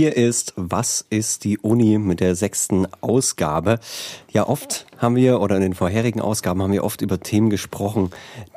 Hier ist Was ist die Uni mit der sechsten Ausgabe. Ja, oft haben wir oder in den vorherigen Ausgaben haben wir oft über Themen gesprochen,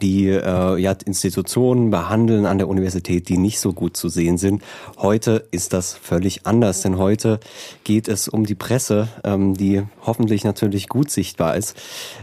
die äh, ja, Institutionen behandeln an der Universität, die nicht so gut zu sehen sind. Heute ist das völlig anders, denn heute geht es um die Presse, ähm, die hoffentlich natürlich gut sichtbar ist.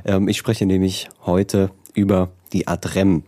Ähm, ich spreche nämlich heute über die Adrem.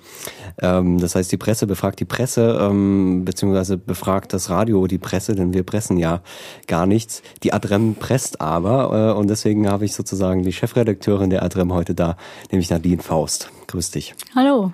Ähm, das heißt, die Presse befragt die Presse, ähm, beziehungsweise befragt das Radio die Presse, denn wir pressen ja gar nichts. Die Adrem presst aber äh, und deswegen habe ich sozusagen die Chefredakteurin der Adrem heute da, nämlich Nadine Faust. Grüß dich. Hallo.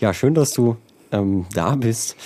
Ja, schön, dass du ähm, da bist.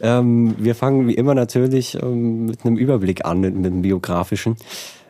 Ähm, wir fangen wie immer natürlich ähm, mit einem Überblick an, mit, mit dem biografischen.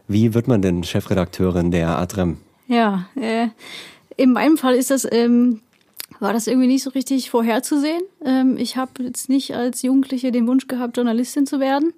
Wie wird man denn Chefredakteurin der Adrem? Ja, äh, in meinem Fall ist das ähm, war das irgendwie nicht so richtig vorherzusehen. Ähm, ich habe jetzt nicht als Jugendliche den Wunsch gehabt, Journalistin zu werden.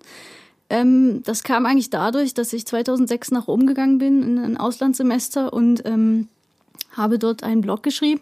Ähm, das kam eigentlich dadurch, dass ich 2006 nach Rom gegangen bin in ein Auslandssemester und ähm, habe dort einen Blog geschrieben.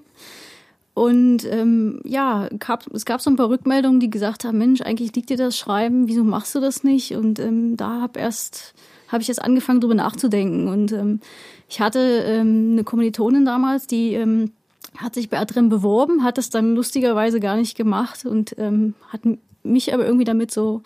Und ähm, ja, gab, es gab so ein paar Rückmeldungen, die gesagt haben, Mensch, eigentlich liegt dir das Schreiben, wieso machst du das nicht? Und ähm, da habe erst habe ich jetzt angefangen, darüber nachzudenken. Und ähm, ich hatte ähm, eine Kommilitonin damals, die ähm, hat sich bei Adrem beworben, hat es dann lustigerweise gar nicht gemacht und ähm, hat mich aber irgendwie damit so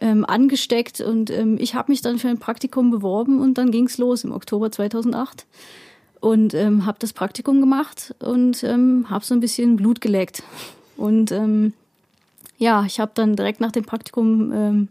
ähm, angesteckt und ähm, ich habe mich dann für ein Praktikum beworben und dann ging's los im Oktober 2008 und ähm, habe das Praktikum gemacht und ähm, habe so ein bisschen Blut geleckt und ähm, ja, ich habe dann direkt nach dem Praktikum ähm,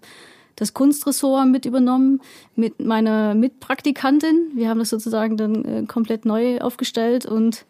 das Kunstressort mit übernommen mit meiner Mitpraktikantin. Wir haben das sozusagen dann äh, komplett neu aufgestellt und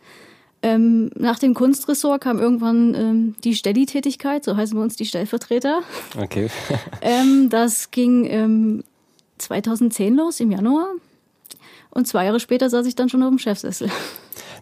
ähm, nach dem Kunstressort kam irgendwann ähm, die Stelli-Tätigkeit, so heißen wir uns die Stellvertreter. Okay. ähm, das ging ähm, 2010 los, im Januar. Und zwei Jahre später saß ich dann schon auf dem Chefsessel.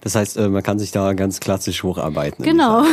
Das heißt, äh, man kann sich da ganz klassisch hocharbeiten. Genau.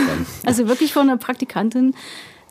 Also wirklich von einer Praktikantin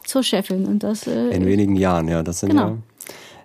zur Chefin. Und das, äh, In wenigen Jahren, ja. Das sind genau. ja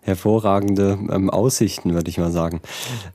hervorragende ähm, Aussichten, würde ich mal sagen.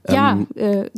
Ja, ähm, äh,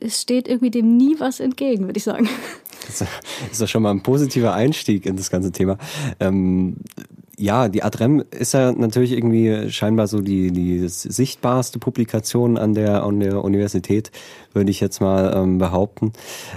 es steht irgendwie dem nie was entgegen, würde ich sagen. Das ist doch schon mal ein positiver Einstieg in das ganze Thema. Ähm, ja, die Adrem ist ja natürlich irgendwie scheinbar so die, die sichtbarste Publikation an der, an der Universität, würde ich jetzt mal ähm, behaupten.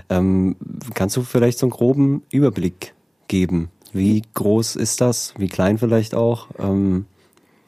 Ähm, kannst du vielleicht so einen groben Überblick geben? Wie groß ist das? Wie klein vielleicht auch? Ähm,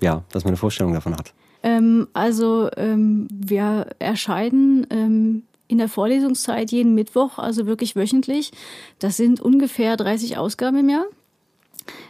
ja, dass man eine Vorstellung davon hat. Ähm, also ähm, wir erscheinen ähm, in der Vorlesungszeit jeden Mittwoch, also wirklich wöchentlich. Das sind ungefähr 30 Ausgaben im Jahr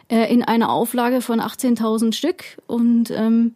äh, in einer Auflage von 18.000 Stück und ähm,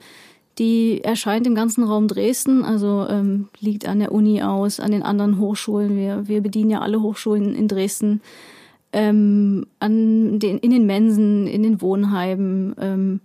die erscheint im ganzen Raum Dresden, also ähm, liegt an der Uni aus, an den anderen Hochschulen. Wir, wir bedienen ja alle Hochschulen in Dresden, ähm, an den, in den Mensen, in den Wohnheimen. Ähm,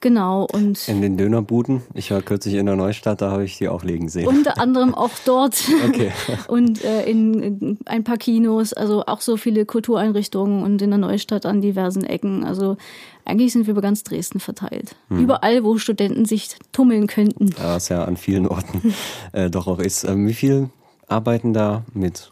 Genau, und. In den Dönerbuden. Ich war kürzlich in der Neustadt, da habe ich die auch legen sehen. Unter anderem auch dort. Okay. und äh, in, in, ein paar Kinos, also auch so viele Kultureinrichtungen und in der Neustadt an diversen Ecken. Also eigentlich sind wir über ganz Dresden verteilt. Hm. Überall, wo Studenten sich tummeln könnten. Ja, was ja an vielen Orten äh, doch auch ist. Ähm, wie viel arbeiten da mit?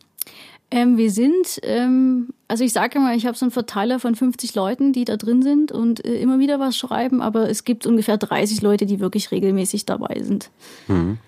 Ähm, wir sind, ähm, also ich sage immer, ich habe so einen Verteiler von 50 Leuten, die da drin sind und äh, immer wieder was schreiben, aber es gibt ungefähr 30 Leute, die wirklich regelmäßig dabei sind. Mhm.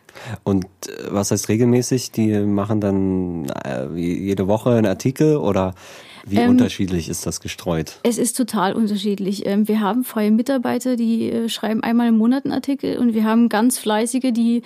Und äh, was heißt regelmäßig? Die machen dann äh, jede Woche einen Artikel oder wie ähm, unterschiedlich ist das gestreut? Es ist total unterschiedlich. Ähm, wir haben freie Mitarbeiter, die äh, schreiben einmal im Monat einen Artikel und wir haben ganz fleißige, die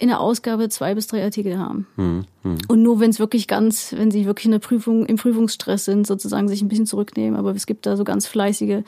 in der Ausgabe zwei bis drei Artikel haben. Hm, hm. Und nur wenn es wirklich ganz, wenn sie wirklich in der Prüfung, im Prüfungsstress sind, sozusagen sich ein bisschen zurücknehmen. Aber es gibt da so ganz fleißige,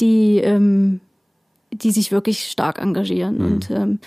die, ähm, die sich wirklich stark engagieren. Hm. Und ähm,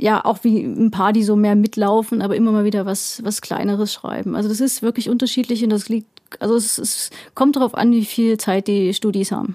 ja, auch wie ein paar, die so mehr mitlaufen, aber immer mal wieder was, was Kleineres schreiben. Also das ist wirklich unterschiedlich und das liegt, also es, es kommt darauf an, wie viel Zeit die Studis haben.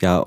Ja,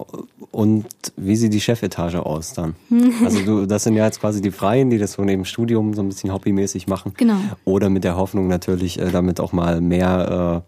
und wie sieht die Chefetage aus dann? Also du, das sind ja jetzt quasi die Freien, die das so neben Studium so ein bisschen hobbymäßig machen. Genau. Oder mit der Hoffnung natürlich, äh, damit auch mal mehr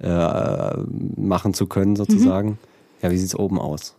äh, äh, machen zu können sozusagen. Mhm. Ja, wie sieht's oben aus?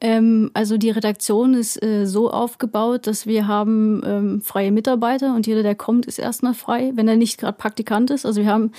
Ähm, also die Redaktion ist äh, so aufgebaut, dass wir haben ähm, freie Mitarbeiter und jeder, der kommt, ist erstmal frei, wenn er nicht gerade Praktikant ist. Also wir haben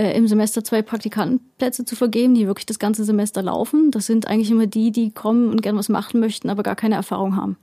äh, im Semester zwei Praktikantenplätze zu vergeben, die wirklich das ganze Semester laufen. Das sind eigentlich immer die, die kommen und gern was machen möchten, aber gar keine Erfahrung haben.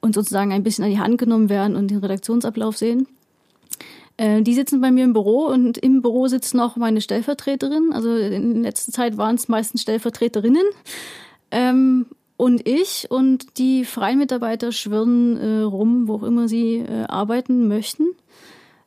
Und sozusagen ein bisschen an die Hand genommen werden und den Redaktionsablauf sehen. Äh, die sitzen bei mir im Büro und im Büro sitzt noch meine Stellvertreterin. Also in letzter Zeit waren es meistens Stellvertreterinnen. Ähm, und ich und die freien Mitarbeiter schwirren äh, rum, wo auch immer sie äh, arbeiten möchten.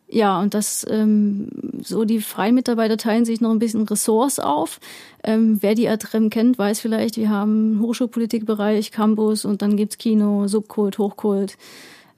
Ja, und das ähm, so die freien Mitarbeiter teilen sich noch ein bisschen Ressorts auf. Ähm, wer die Adrem kennt, weiß vielleicht, wir haben Hochschulpolitikbereich, Campus und dann gibt's Kino, Subkult, Hochkult,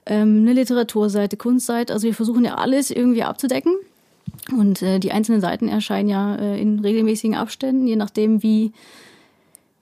ähm, eine Literaturseite, Kunstseite. Also wir versuchen ja alles irgendwie abzudecken. Und äh, die einzelnen Seiten erscheinen ja äh, in regelmäßigen Abständen, je nachdem, wie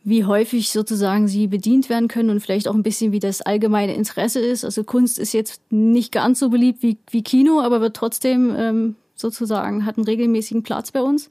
wie häufig sozusagen sie bedient werden können und vielleicht auch ein bisschen wie das allgemeine Interesse ist. Also Kunst ist jetzt nicht ganz so beliebt wie, wie Kino, aber wird trotzdem ähm, sozusagen, hat einen regelmäßigen Platz bei uns.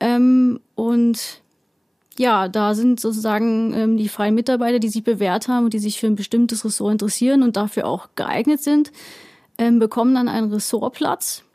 Ähm, und ja, da sind sozusagen ähm, die freien Mitarbeiter, die sich bewährt haben und die sich für ein bestimmtes Ressort interessieren und dafür auch geeignet sind, ähm, bekommen dann einen Ressortplatz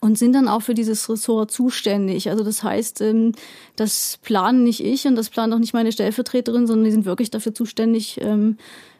und sind dann auch für dieses Ressort zuständig. Also das heißt, ähm, das planen nicht ich und das planen auch nicht meine Stellvertreterin, sondern die sind wirklich dafür zuständig, ähm,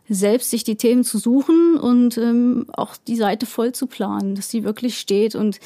selbst sich die Themen zu suchen und ähm, auch die Seite voll zu planen, dass die wirklich steht und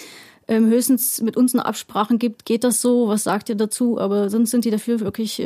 höchstens mit uns eine Absprachen gibt, geht das so, was sagt ihr dazu, aber sonst sind die dafür wirklich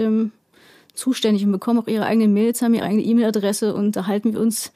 zuständig und bekommen auch ihre eigenen Mails, haben ihre eigene E-Mail-Adresse und da halten wir uns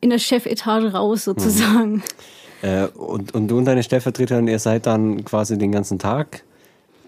in der Chefetage raus sozusagen. Mhm. Äh, und, und du und deine Stellvertreterin, ihr seid dann quasi den ganzen Tag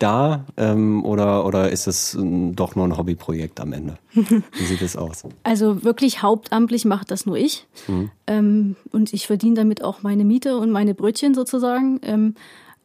da ähm, oder, oder ist es ähm, doch nur ein Hobbyprojekt am Ende? Wie sieht es aus? Also wirklich hauptamtlich macht das nur ich. Mhm. Ähm, und ich verdiene damit auch meine Miete und meine Brötchen sozusagen. Ähm,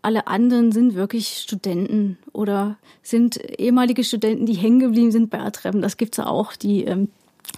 alle anderen sind wirklich Studenten oder sind ehemalige Studenten, die hängen geblieben sind bei Atrem. Das gibt's ja auch, die ähm,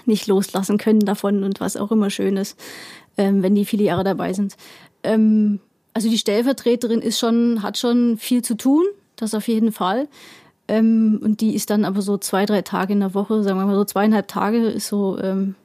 nicht loslassen können davon und was auch immer schön ist, wenn die viele Jahre dabei sind. Ähm, also die Stellvertreterin ist schon, hat schon viel zu tun, das auf jeden Fall. Ähm, und die ist dann aber so zwei, drei Tage in der Woche, sagen wir mal so zweieinhalb Tage, ist so, ähm,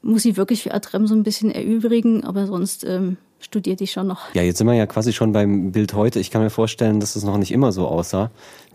muss sie wirklich für Adrem so ein bisschen erübrigen, aber sonst ähm, studiert die schon noch. Ja, jetzt sind wir ja quasi schon beim Bild heute. Ich kann mir vorstellen, dass es noch nicht immer so aussah.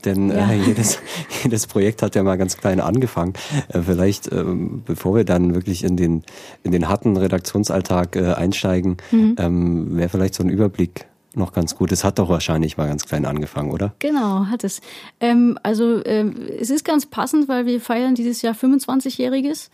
Denn ja. äh, jedes, jedes Projekt hat ja mal ganz klein angefangen. Äh, vielleicht, ähm, bevor wir dann wirklich in den, in den harten Redaktionsalltag äh, einsteigen, mhm. ähm, wäre vielleicht so ein Überblick noch ganz gut. Es hat doch wahrscheinlich mal ganz klein angefangen, oder? Genau, hat es. Ähm, also ähm, es ist ganz passend, weil wir feiern dieses Jahr 25-jähriges,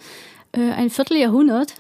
äh, ein Vierteljahrhundert.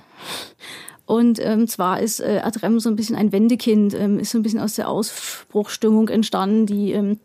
Und ähm, zwar ist äh, Adrem so ein bisschen ein Wendekind, ähm, ist so ein bisschen aus der Ausbruchstimmung entstanden, die, ähm,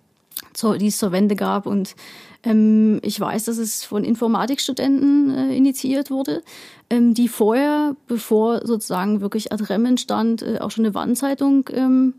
zur, die es zur Wende gab. Und ähm, ich weiß, dass es von Informatikstudenten äh, initiiert wurde, ähm, die vorher, bevor sozusagen wirklich Adrem entstand, äh, auch schon eine Wandzeitung ähm,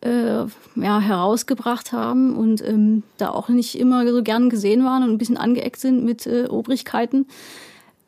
äh, ja, herausgebracht haben und ähm, da auch nicht immer so gern gesehen waren und ein bisschen angeeckt sind mit äh, Obrigkeiten.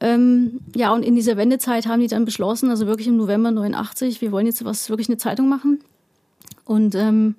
Ähm, ja, und in dieser Wendezeit haben die dann beschlossen, also wirklich im November 89, wir wollen jetzt was wirklich eine Zeitung machen. Und ähm,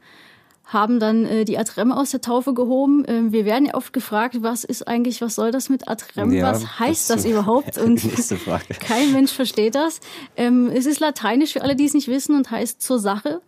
haben dann äh, die Adrem aus der Taufe gehoben. Ähm, wir werden ja oft gefragt, was ist eigentlich, was soll das mit Adrem? Ja, was heißt das, das überhaupt? Und kein Mensch versteht das. Ähm, es ist lateinisch für alle, die es nicht wissen und heißt zur Sache.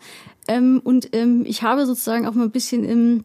Ähm, und ähm, ich habe sozusagen auch mal ein bisschen im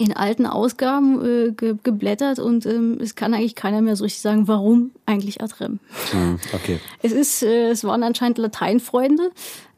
in alten Ausgaben äh, ge geblättert und ähm, es kann eigentlich keiner mehr so richtig sagen, warum eigentlich Adrem. Hm, okay. Es ist, äh, es waren anscheinend Lateinfreunde.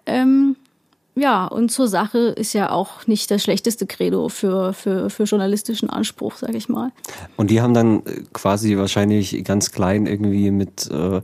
Ähm, ja, und zur Sache ist ja auch nicht das schlechteste Credo für, für, für journalistischen Anspruch, sage ich mal. Und die haben dann äh, quasi wahrscheinlich ganz klein irgendwie mit äh,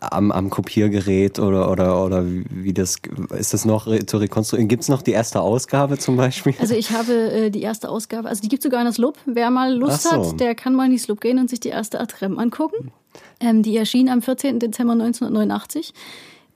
am, am Kopiergerät oder, oder, oder wie das, ist das noch zu rekonstruieren? Gibt es noch die erste Ausgabe zum Beispiel? Also ich habe äh, die erste Ausgabe, also die gibt sogar in das Lob. Wer mal Lust so. hat, der kann mal in die Sloop gehen und sich die erste Atrem angucken. Ähm, die erschien am 14. Dezember 1989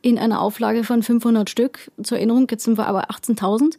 in einer Auflage von 500 Stück. Zur Erinnerung, jetzt sind wir aber 18.000.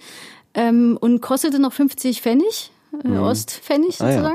Ähm, und kostete noch 50 Pfennig, äh, mhm. Ostpfennig sozusagen. Ah,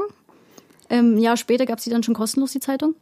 ja. Ähm, ein Jahr später gab es die dann schon kostenlos, die Zeitung.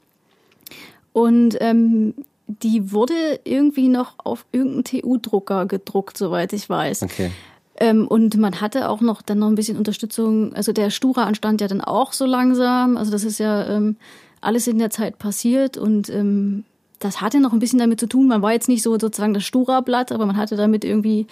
Und ähm, die wurde irgendwie noch auf irgendeinem TU-Drucker gedruckt, soweit ich weiß. Okay. Ähm, und man hatte auch noch dann noch ein bisschen Unterstützung. Also der Stura anstand ja dann auch so langsam. Also das ist ja ähm, alles in der Zeit passiert und ähm, das hatte noch ein bisschen damit zu tun. Man war jetzt nicht so sozusagen das Stura-Blatt, aber man hatte damit irgendwie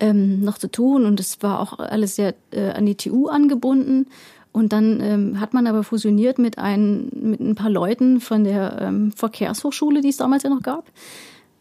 ähm, noch zu tun und es war auch alles sehr äh, an die TU angebunden. Und dann ähm, hat man aber fusioniert mit, ein, mit ein paar Leuten von der ähm, Verkehrshochschule, die es damals ja noch gab.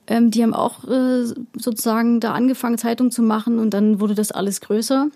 Ähm, die haben auch äh, sozusagen da angefangen, Zeitung zu machen und dann wurde das alles größer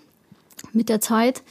mit der Zeit.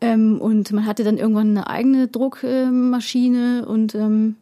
Ähm, und man hatte dann irgendwann eine eigene Druckmaschine und ähm,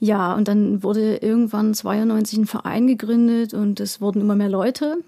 ja, und dann wurde irgendwann 92 ein Verein gegründet und es wurden immer mehr Leute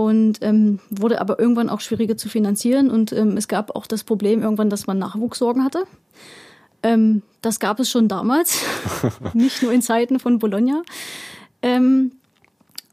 und ähm, wurde aber irgendwann auch schwieriger zu finanzieren und ähm, es gab auch das Problem irgendwann, dass man Nachwuchssorgen hatte. Ähm, das gab es schon damals, nicht nur in Zeiten von Bologna. Ähm,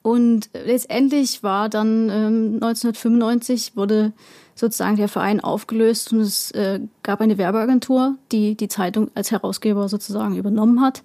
und letztendlich war dann ähm, 1995 wurde sozusagen der Verein aufgelöst und es äh, gab eine Werbeagentur, die die Zeitung als Herausgeber sozusagen übernommen hat.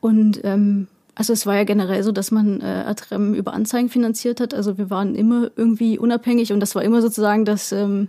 Und ähm, also es war ja generell so, dass man äh, Atrem über Anzeigen finanziert hat. Also wir waren immer irgendwie unabhängig und das war immer sozusagen das, ähm,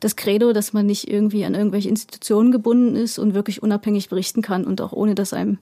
das Credo, dass man nicht irgendwie an irgendwelche Institutionen gebunden ist und wirklich unabhängig berichten kann und auch ohne, dass einem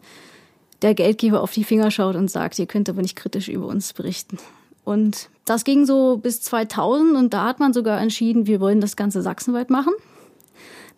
der Geldgeber auf die Finger schaut und sagt, ihr könnt aber nicht kritisch über uns berichten. Und das ging so bis 2000 und da hat man sogar entschieden, wir wollen das Ganze sachsenweit machen.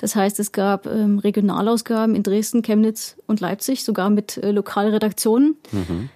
Das heißt, es gab ähm, Regionalausgaben in Dresden, Chemnitz und Leipzig, sogar mit äh, Lokalredaktionen. Mhm.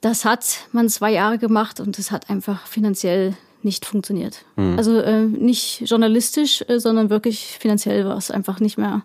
Das hat man zwei Jahre gemacht und es hat einfach finanziell nicht funktioniert. Mhm. Also äh, nicht journalistisch, äh, sondern wirklich finanziell war es einfach nicht mehr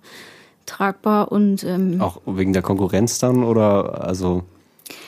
tragbar und ähm, auch wegen der Konkurrenz dann oder also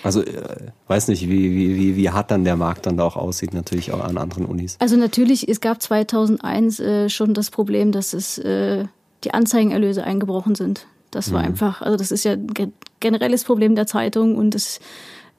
also äh, weiß nicht, wie, wie, wie, wie hart dann der Markt dann da auch aussieht, natürlich auch an anderen Unis. Also natürlich, es gab 2001 äh, schon das Problem, dass es äh, die Anzeigenerlöse eingebrochen sind. Das war mhm. einfach, also das ist ja ein generelles Problem der Zeitung und das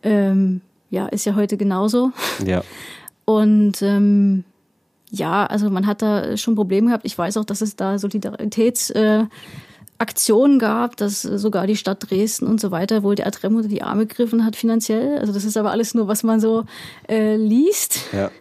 ähm, ja, ist ja heute genauso. Ja. Und ähm, ja, also man hat da schon Probleme gehabt. Ich weiß auch, dass es da Solidaritätsaktionen äh, gab, dass sogar die Stadt Dresden und so weiter wohl der Adrem unter die Arme gegriffen hat finanziell. Also das ist aber alles nur, was man so äh, liest. Ja.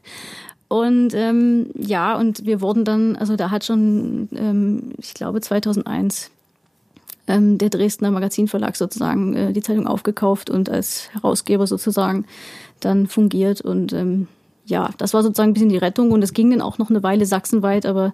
Und ähm, ja, und wir wurden dann, also da hat schon, ähm, ich glaube 2001, ähm, der Dresdner Magazinverlag sozusagen äh, die Zeitung aufgekauft und als Herausgeber sozusagen dann fungiert. Und ähm, ja, das war sozusagen ein bisschen die Rettung und es ging dann auch noch eine Weile sachsenweit, aber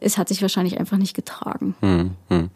es hat sich wahrscheinlich einfach nicht getragen. Hm, hm.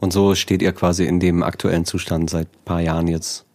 Und so steht ihr quasi in dem aktuellen Zustand seit ein paar Jahren jetzt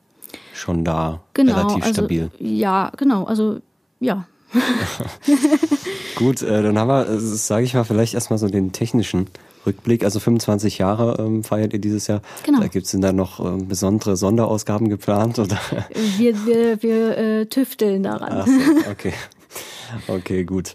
schon da genau, relativ also, stabil. Ja, genau. Also ja, Gut, äh, dann haben wir, äh, sage ich mal, vielleicht erstmal so den technischen Rückblick. Also 25 Jahre ähm, feiert ihr dieses Jahr. Genau. Da gibt's denn da noch ähm, besondere Sonderausgaben geplant? Oder? Wir, wir, wir äh, tüfteln daran. Ach so, okay. Okay, gut.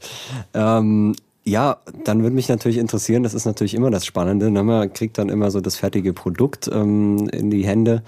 Ähm, ja, dann würde mich natürlich interessieren, das ist natürlich immer das Spannende, ne? man kriegt dann immer so das fertige Produkt ähm, in die Hände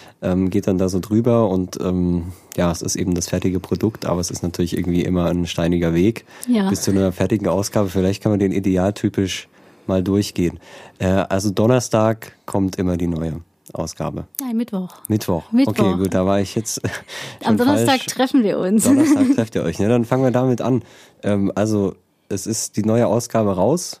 ähm, geht dann da so drüber und ähm, ja, es ist eben das fertige Produkt, aber es ist natürlich irgendwie immer ein steiniger Weg ja. bis zu einer fertigen Ausgabe. Vielleicht kann man den idealtypisch mal durchgehen. Äh, also Donnerstag kommt immer die neue. Ausgabe. Nein, Mittwoch. Mittwoch. Mittwoch. Okay, gut, da war ich jetzt. Am Donnerstag falsch. treffen wir uns. Donnerstag trefft ihr euch. Ne? Dann fangen wir damit an. Ähm, also, es ist die neue Ausgabe raus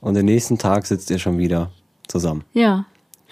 und den nächsten Tag sitzt ihr schon wieder zusammen. Ja.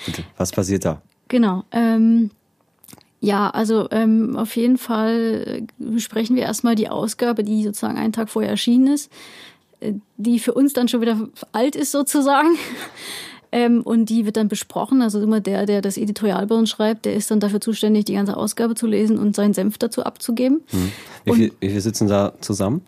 Bitte. Was passiert da? Genau. Ähm, ja, also ähm, auf jeden Fall besprechen wir erstmal die Ausgabe, die sozusagen einen Tag vorher erschienen ist, äh, die für uns dann schon wieder alt ist sozusagen. Ähm, und die wird dann besprochen. Also immer der, der das Editorial bei uns schreibt, der ist dann dafür zuständig, die ganze Ausgabe zu lesen und seinen Senf dazu abzugeben. Hm. Wie, viel, wie viel sitzen da zusammen?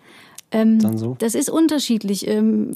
Ähm, dann so? Das ist unterschiedlich. Ähm,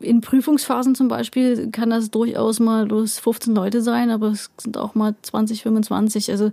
in Prüfungsphasen zum Beispiel kann das durchaus mal bloß 15 Leute sein, aber es sind auch mal 20, 25. Also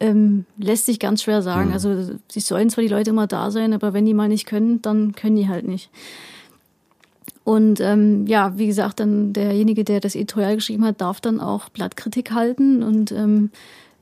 ähm, lässt sich ganz schwer sagen. Mhm. Also sie sollen zwar die Leute immer da sein, aber wenn die mal nicht können, dann können die halt nicht. Und ähm, ja, wie gesagt, dann derjenige, der das Editorial geschrieben hat, darf dann auch Blattkritik halten und ähm,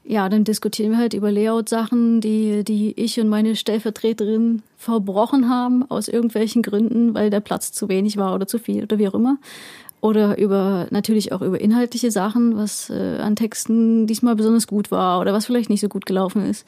ja, dann diskutieren wir halt über Layout-Sachen, die, die ich und meine Stellvertreterin verbrochen haben, aus irgendwelchen Gründen, weil der Platz zu wenig war oder zu viel oder wie auch immer. Oder über, natürlich auch über inhaltliche Sachen, was äh, an Texten diesmal besonders gut war oder was vielleicht nicht so gut gelaufen ist.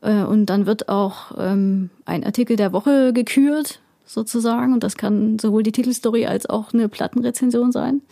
Äh, und dann wird auch ähm, ein Artikel der Woche gekürt, sozusagen. Und das kann sowohl die Titelstory als auch eine Plattenrezension sein.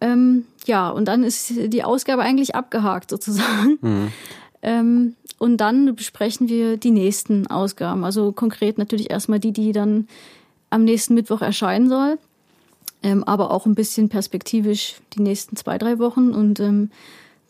Ähm, ja, und dann ist die Ausgabe eigentlich abgehakt sozusagen. Mhm. Ähm, und dann besprechen wir die nächsten Ausgaben. Also konkret natürlich erstmal die, die dann am nächsten Mittwoch erscheinen soll. Ähm, aber auch ein bisschen perspektivisch die nächsten zwei, drei Wochen. Und ähm,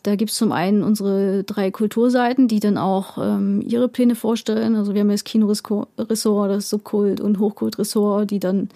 da gibt's zum einen unsere drei Kulturseiten, die dann auch ähm, ihre Pläne vorstellen. Also wir haben das Kinoressort, das Subkult und Hochkultressort, die dann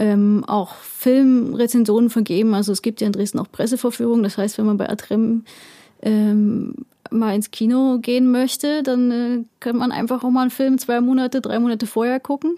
ähm, auch Filmrezensionen vergeben. Also es gibt ja in Dresden auch Presseverführungen. Das heißt, wenn man bei Atrem ähm, mal ins Kino gehen möchte, dann äh, kann man einfach auch mal einen Film zwei Monate, drei Monate vorher gucken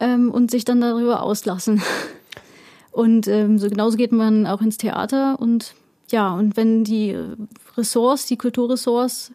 ähm, und sich dann darüber auslassen. Und ähm, so genauso geht man auch ins Theater und ja, und wenn die Ressorts, die Kulturressorts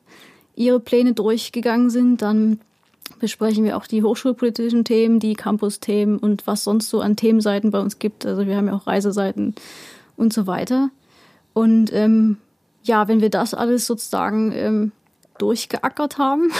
ihre Pläne durchgegangen sind, dann besprechen wir auch die hochschulpolitischen Themen, die Campus-Themen und was sonst so an Themenseiten bei uns gibt. Also wir haben ja auch Reiseseiten und so weiter. Und ähm, ja, wenn wir das alles sozusagen ähm, durchgeackert haben,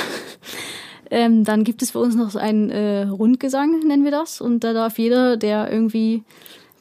ähm, dann gibt es für uns noch einen äh, Rundgesang, nennen wir das. Und da darf jeder, der irgendwie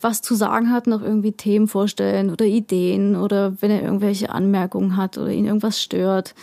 was zu sagen hat, noch irgendwie Themen vorstellen oder Ideen oder wenn er irgendwelche Anmerkungen hat oder ihn irgendwas stört.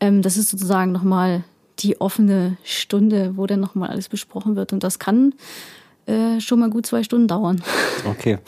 Ähm, das ist sozusagen nochmal die offene Stunde, wo dann nochmal alles besprochen wird. Und das kann äh, schon mal gut zwei Stunden dauern. Okay.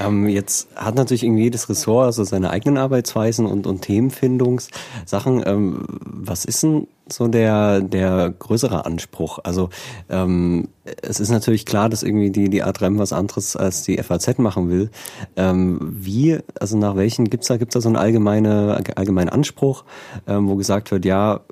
Ähm, jetzt hat natürlich irgendwie jedes Ressort also seine eigenen Arbeitsweisen und, und Themenfindungssachen. Ähm, was ist denn so der, der größere Anspruch? Also ähm, es ist natürlich klar, dass irgendwie die, die A3M was anderes als die FAZ machen will. Ähm, wie, also nach welchen gibt's da, gibt's da so einen allgemeine, allgemeinen Anspruch, ähm, wo gesagt wird, ja,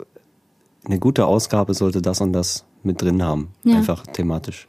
eine gute Ausgabe sollte das und das mit drin haben, ja. einfach thematisch.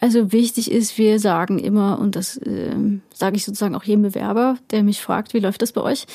Also wichtig ist, wir sagen immer, und das äh, sage ich sozusagen auch jedem Bewerber, der mich fragt, wie läuft das bei euch?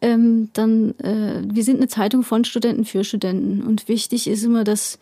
Ähm, dann, äh, wir sind eine Zeitung von Studenten für Studenten. Und wichtig ist immer, dass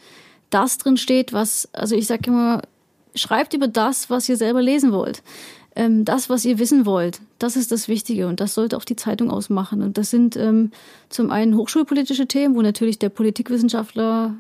das drin steht, was, also ich sage immer, schreibt über das, was ihr selber lesen wollt. Ähm, das, was ihr wissen wollt, das ist das Wichtige und das sollte auch die Zeitung ausmachen. Und das sind ähm, zum einen hochschulpolitische Themen, wo natürlich der Politikwissenschaftler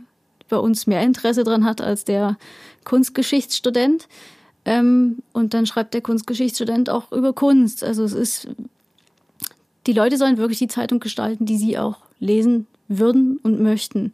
bei uns mehr Interesse dran hat als der Kunstgeschichtsstudent. Ähm, und dann schreibt der Kunstgeschichtsstudent auch über Kunst. Also es ist, die Leute sollen wirklich die Zeitung gestalten, die sie auch lesen würden und möchten.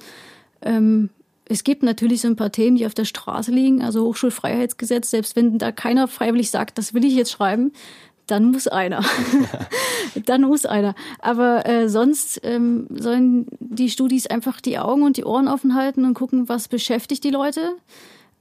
Ähm, es gibt natürlich so ein paar Themen, die auf der Straße liegen, also Hochschulfreiheitsgesetz, selbst wenn da keiner freiwillig sagt, das will ich jetzt schreiben, dann muss einer. dann muss einer. Aber äh, sonst ähm, sollen die Studis einfach die Augen und die Ohren offen halten und gucken, was beschäftigt die Leute.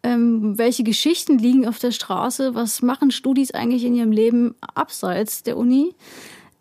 Ähm, welche Geschichten liegen auf der Straße? Was machen Studis eigentlich in ihrem Leben abseits der Uni?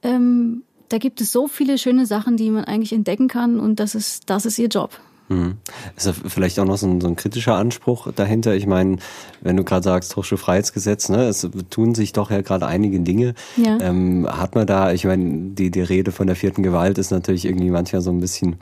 Ähm, da gibt es so viele schöne Sachen, die man eigentlich entdecken kann und das ist, das ist ihr Job. Mhm. Ist da vielleicht auch noch so ein, so ein kritischer Anspruch dahinter? Ich meine, wenn du gerade sagst, Hochschulfreiheitsgesetz, ne, es tun sich doch ja gerade einige Dinge. Ja. Ähm, hat man da, ich meine, die, die Rede von der vierten Gewalt ist natürlich irgendwie manchmal so ein bisschen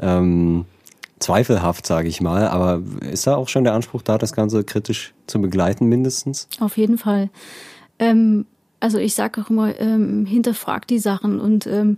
ähm, zweifelhaft, sage ich mal. Aber ist da auch schon der Anspruch da, das Ganze kritisch zu begleiten, mindestens? Auf jeden Fall. Ähm, also ich sage auch immer, ähm, hinterfragt die Sachen und ähm,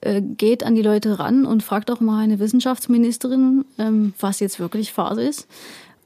äh, geht an die Leute ran und fragt auch mal eine Wissenschaftsministerin, ähm, was jetzt wirklich Phase ist.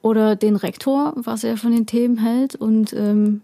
Oder den Rektor, was er von den Themen hält. Und ähm,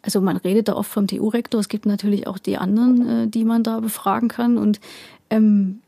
also man redet da oft vom TU-Rektor. Es gibt natürlich auch die anderen, äh, die man da befragen kann. Und ähm,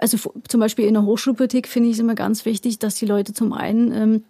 also zum Beispiel in der Hochschulpolitik finde ich es immer ganz wichtig, dass die Leute zum einen ähm,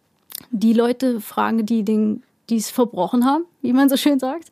die Leute fragen, die den die es verbrochen haben, wie man so schön sagt,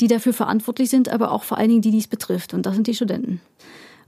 die dafür verantwortlich sind, aber auch vor allen Dingen die, die es betrifft. Und das sind die Studenten.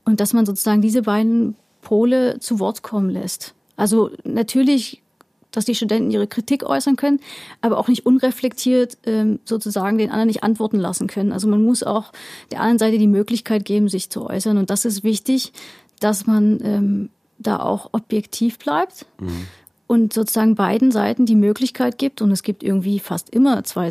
Und dass man sozusagen diese beiden Pole zu Wort kommen lässt. Also natürlich, dass die Studenten ihre Kritik äußern können, aber auch nicht unreflektiert ähm, sozusagen den anderen nicht antworten lassen können. Also man muss auch der anderen Seite die Möglichkeit geben, sich zu äußern. Und das ist wichtig, dass man ähm, da auch objektiv bleibt. Mhm und sozusagen beiden Seiten die Möglichkeit gibt, und es gibt irgendwie fast immer zwei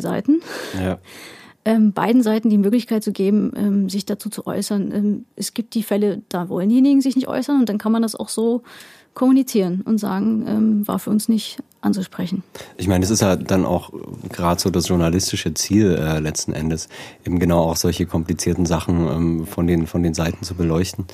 Seiten, ja. ähm, beiden Seiten die Möglichkeit zu geben, ähm, sich dazu zu äußern. Ähm, es gibt die Fälle, da wollen diejenigen sich nicht äußern und dann kann man das auch so kommunizieren und sagen, ähm, war für uns nicht anzusprechen. Ich meine, es ist ja dann auch gerade so das journalistische Ziel äh, letzten Endes, eben genau auch solche komplizierten Sachen ähm, von den von den Seiten zu beleuchten.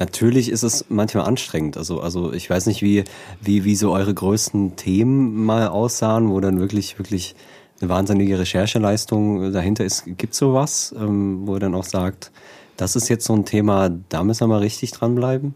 Natürlich ist es manchmal anstrengend. Also, also ich weiß nicht, wie, wie, wie so eure größten Themen mal aussahen, wo dann wirklich, wirklich eine wahnsinnige Rechercheleistung dahinter ist. Gibt es sowas, ähm, wo ihr dann auch sagt, Das ist jetzt so ein Thema, da müssen wir mal richtig dranbleiben.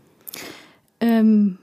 Ähm,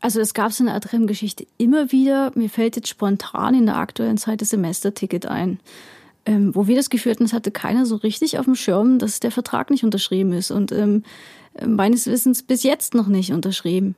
also es gab so eine Adrem-Geschichte immer wieder. Mir fällt jetzt spontan in der aktuellen Zeit das Semesterticket ein. Ähm, wo wir das geführt haben, es hatte keiner so richtig auf dem Schirm, dass der Vertrag nicht unterschrieben ist. Und ähm, meines Wissens bis jetzt noch nicht unterschrieben.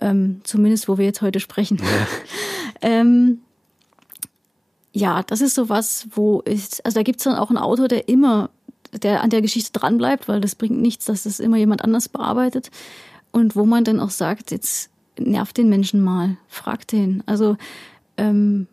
Ähm, zumindest, wo wir jetzt heute sprechen. Ja. ähm, ja, das ist sowas, wo ich, also da gibt's dann auch einen Autor, der immer, der an der Geschichte dranbleibt, weil das bringt nichts, dass das immer jemand anders bearbeitet. Und wo man dann auch sagt, jetzt nervt den Menschen mal, fragt den. Also ähm,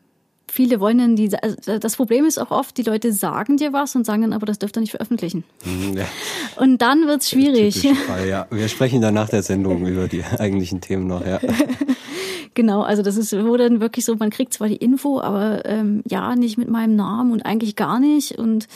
viele wollen dann die, also das Problem ist auch oft, die Leute sagen dir was und sagen dann, aber das dürft ihr nicht veröffentlichen. Mhm, ja. Und dann wird's schwierig. Fall, ja. Wir sprechen dann nach der Sendung über die eigentlichen Themen noch, ja. genau, also das ist, wo dann wirklich so, man kriegt zwar die Info, aber ähm, ja, nicht mit meinem Namen und eigentlich gar nicht und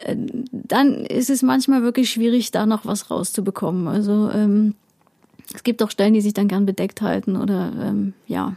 äh, dann ist es manchmal wirklich schwierig, da noch was rauszubekommen. Also ähm, es gibt auch Stellen, die sich dann gern bedeckt halten oder ähm, ja.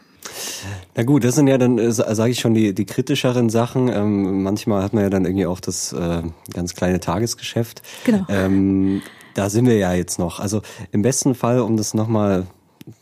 Na gut, das sind ja dann, äh, sage ich schon, die, die kritischeren Sachen. Ähm, manchmal hat man ja dann irgendwie auch das äh, ganz kleine Tagesgeschäft. Genau. Ähm, da sind wir ja jetzt noch. Also im besten Fall, um das nochmal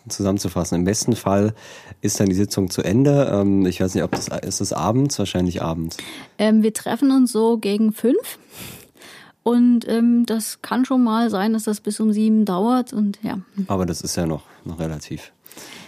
zusammenzufassen, im besten Fall ist dann die Sitzung zu Ende. Ähm, ich weiß nicht, ob das ist es abends, wahrscheinlich abends. Ähm, wir treffen uns so gegen fünf. Und ähm, das kann schon mal sein, dass das bis um sieben dauert und ja. Aber das ist ja noch, noch relativ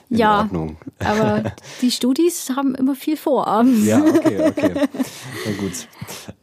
in ja, Ordnung. aber die Studis haben immer viel vor abends. Ja, okay, okay. Na gut.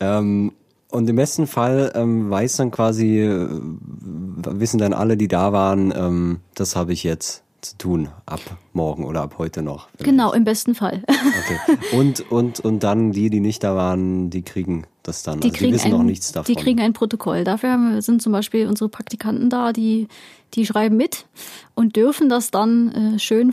Ähm, und im besten Fall ähm, weiß dann quasi, äh, wissen dann alle, die da waren, ähm, das habe ich jetzt zu tun ab morgen oder ab heute noch. Vielleicht. Genau, im besten Fall. Okay. Und, und, und dann die, die nicht da waren, die kriegen das dann. Die, also die wissen ein, noch nichts davon. Die kriegen ein Protokoll. Dafür sind zum Beispiel unsere Praktikanten da, die, die schreiben mit und dürfen das dann äh, schön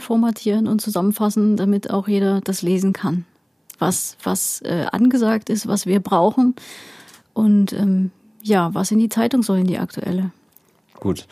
formatieren und zusammenfassen, damit auch jeder das lesen kann. Was, was äh, angesagt ist, was wir brauchen und ähm, ja, was in die Zeitung soll, in die aktuelle. Gut.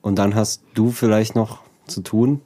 Und dann hast du vielleicht noch zu tun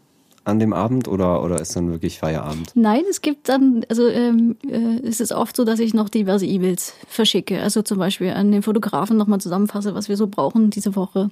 an dem Abend oder, oder ist dann wirklich Feierabend? Nein, es gibt dann, also ähm, äh, es ist oft so, dass ich noch diverse E-Mails verschicke. Also zum Beispiel an den Fotografen nochmal zusammenfasse, was wir so brauchen diese Woche.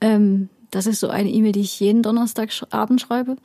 Ähm, das ist so eine E-Mail, die ich jeden Donnerstagabend schreibe.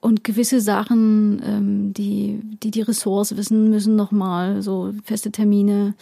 Und gewisse Sachen, ähm, die, die die Ressorts wissen müssen, nochmal, so feste Termine.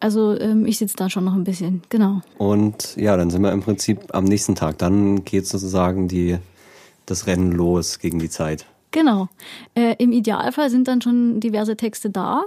Also ähm, ich sitze da schon noch ein bisschen, genau. Und ja, dann sind wir im Prinzip am nächsten Tag. Dann geht sozusagen die das Rennen los gegen die Zeit. Genau. Äh, Im Idealfall sind dann schon diverse Texte da.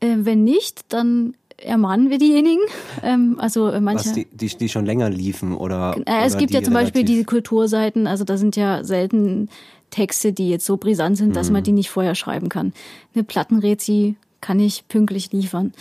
Äh, wenn nicht, dann ermahnen wir diejenigen. Ähm, also äh, manche. Was, die, die, die schon länger liefen oder? Äh, es oder gibt ja zum Beispiel diese Kulturseiten. Also da sind ja selten Texte, die jetzt so brisant sind, dass mhm. man die nicht vorher schreiben kann. Eine Plattenrezi kann ich pünktlich liefern.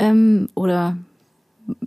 Ähm, oder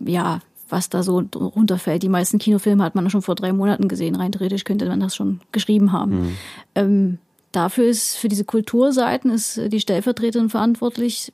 ja, was da so runterfällt. Die meisten Kinofilme hat man schon vor drei Monaten gesehen. Rein theoretisch könnte man das schon geschrieben haben. Mhm. Ähm, dafür ist für diese Kulturseiten ist die Stellvertreterin verantwortlich,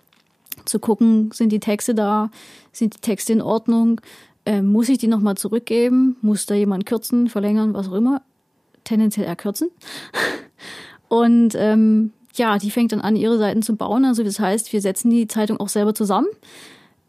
zu gucken, sind die Texte da, sind die Texte in Ordnung, ähm, muss ich die nochmal zurückgeben, muss da jemand kürzen, verlängern, was auch immer, tendenziell eher kürzen. Und ähm, ja, die fängt dann an, ihre Seiten zu bauen. Also das heißt, wir setzen die Zeitung auch selber zusammen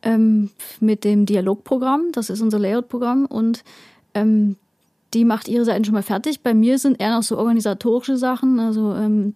ähm, mit dem Dialogprogramm. Das ist unser Layout-Programm und ähm, die macht ihre Seiten schon mal fertig. Bei mir sind eher noch so organisatorische Sachen. Also ähm,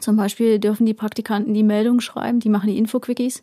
zum Beispiel dürfen die Praktikanten die Meldung schreiben, die machen die Info-Quickies,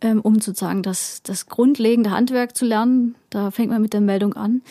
ähm, um sozusagen das, das grundlegende Handwerk zu lernen. Da fängt man mit der Meldung an.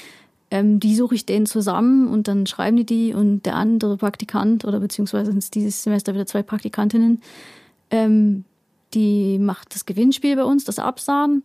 Ähm, die suche ich denen zusammen und dann schreiben die die und der andere Praktikant oder beziehungsweise sind es dieses Semester wieder zwei Praktikantinnen, ähm, die macht das Gewinnspiel bei uns, das Absahen.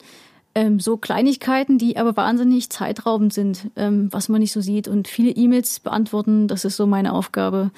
Ähm, so Kleinigkeiten, die aber wahnsinnig zeitraubend sind, ähm, was man nicht so sieht. Und viele E-Mails beantworten, das ist so meine Aufgabe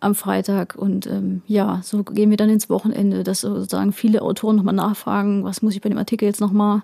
am Freitag. Und ähm, ja, so gehen wir dann ins Wochenende, dass sozusagen viele Autoren nochmal nachfragen, was muss ich bei dem Artikel jetzt nochmal,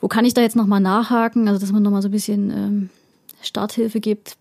wo kann ich da jetzt nochmal nachhaken? Also dass man nochmal so ein bisschen ähm, Starthilfe gibt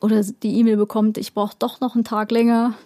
oder die E-Mail bekommt, ich brauche doch noch einen Tag länger.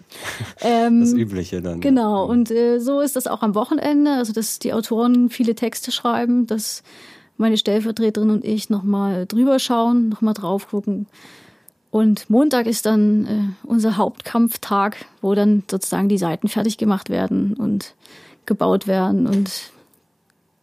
Ähm, das Übliche dann. Genau, und äh, so ist das auch am Wochenende, also dass die Autoren viele Texte schreiben, dass meine Stellvertreterin und ich nochmal drüber schauen, nochmal drauf gucken. Und Montag ist dann äh, unser Hauptkampftag, wo dann sozusagen die Seiten fertig gemacht werden und gebaut werden und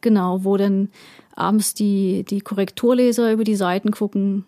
Genau, wo dann abends die, die Korrekturleser über die Seiten gucken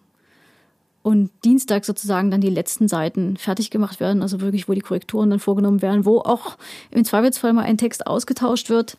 und Dienstag sozusagen dann die letzten Seiten fertig gemacht werden, also wirklich, wo die Korrekturen dann vorgenommen werden, wo auch im Zweifelsfall mal ein Text ausgetauscht wird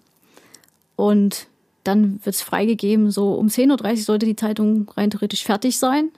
und dann wird es freigegeben, so um 10.30 Uhr sollte die Zeitung rein theoretisch fertig sein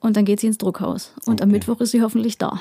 und dann geht sie ins Druckhaus und okay. am Mittwoch ist sie hoffentlich da.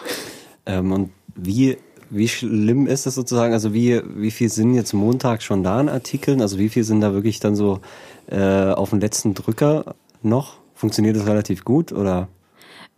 Ähm, und wie wie schlimm ist es sozusagen? Also wie, wie viel sind jetzt Montag schon da an Artikeln? Also wie viel sind da wirklich dann so äh, auf dem letzten Drücker noch? Funktioniert das relativ gut oder?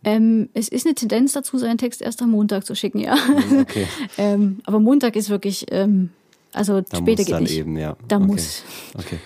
Ähm, es ist eine Tendenz dazu, seinen Text erst am Montag zu schicken, ja. Mhm, okay. ähm, aber Montag ist wirklich, ähm, also da später geht nicht. Eben, ja. Da okay. muss. Okay.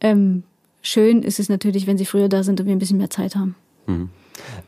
Ähm, schön ist es natürlich, wenn sie früher da sind und wir ein bisschen mehr Zeit haben. Mhm.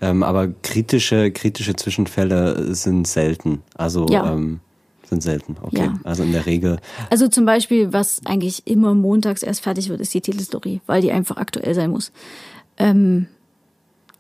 Ähm, aber kritische, kritische Zwischenfälle sind selten. Also ja. ähm, sind selten, okay. Ja. Also in der Regel. Also zum Beispiel, was eigentlich immer montags erst fertig wird, ist die Titelstory, weil die einfach aktuell sein muss. Ähm,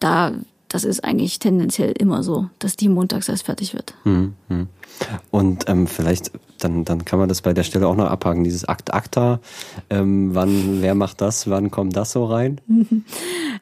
da das ist eigentlich tendenziell immer so, dass die montags erst fertig wird. Mhm. Und ähm, vielleicht, dann, dann kann man das bei der Stelle auch noch abhaken, dieses Akt Akta. Ähm, wann, wer macht das? Wann kommt das so rein?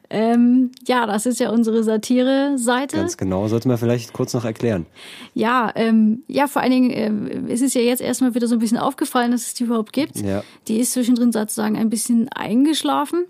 ähm, ja, das ist ja unsere Satire-Seite. Ganz genau, sollte man vielleicht kurz noch erklären. Ja, ähm, ja, vor allen Dingen äh, ist es ja jetzt erstmal wieder so ein bisschen aufgefallen, dass es die überhaupt gibt. Ja. Die ist zwischendrin sozusagen ein bisschen eingeschlafen,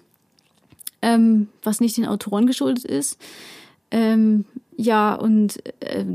ähm, was nicht den Autoren geschuldet ist. Ähm, ja, und äh,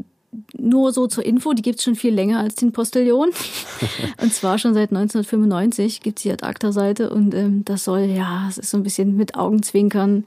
nur so zur Info, die gibt's schon viel länger als den Postillon. und zwar schon seit 1995 gibt's die Ad-Acta-Seite und ähm, das soll, ja, es ist so ein bisschen mit Augenzwinkern,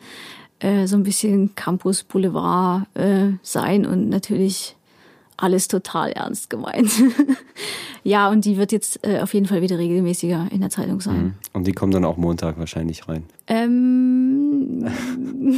äh, so ein bisschen Campus Boulevard äh, sein und natürlich alles total ernst gemeint. ja, und die wird jetzt äh, auf jeden Fall wieder regelmäßiger in der Zeitung sein. Mhm. Und die kommen dann auch Montag wahrscheinlich rein. Ähm.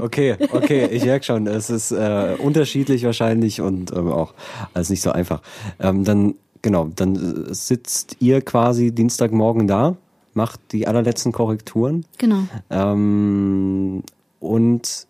okay, okay, ich merke schon, es ist äh, unterschiedlich wahrscheinlich und ähm, auch alles nicht so einfach. Ähm, dann, genau, dann äh, sitzt ihr quasi Dienstagmorgen da, macht die allerletzten Korrekturen. Genau. Ähm, und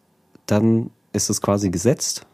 dann ist es quasi gesetzt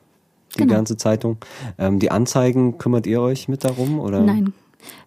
die genau. ganze Zeitung. Ähm, die Anzeigen, kümmert ihr euch mit darum? Oder? Nein.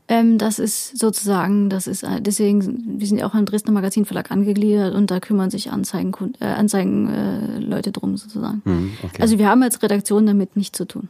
Ähm, das ist sozusagen, das ist äh, deswegen, wir sind ja auch an Dresdner Magazinverlag angegliedert und da kümmern sich Anzeigen, äh, Anzeigen äh, Leute drum sozusagen. Mhm, okay. Also wir haben als Redaktion damit nichts zu tun.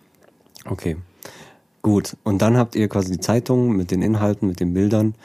Okay. Gut. Und dann habt ihr quasi die Zeitung mit den Inhalten, mit den Bildern.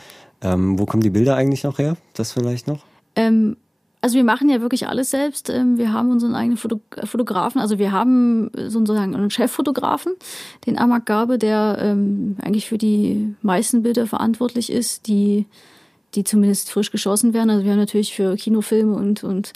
Ähm, wo kommen die Bilder eigentlich noch her? Das vielleicht noch? Ähm, also wir machen ja wirklich alles selbst. Ähm, wir haben unseren eigenen Fotografen, also wir haben sozusagen einen Cheffotografen, den Amak Gabe, der ähm, eigentlich für die meisten Bilder verantwortlich ist, die, die zumindest frisch geschossen werden. Also wir haben natürlich für Kinofilme und, und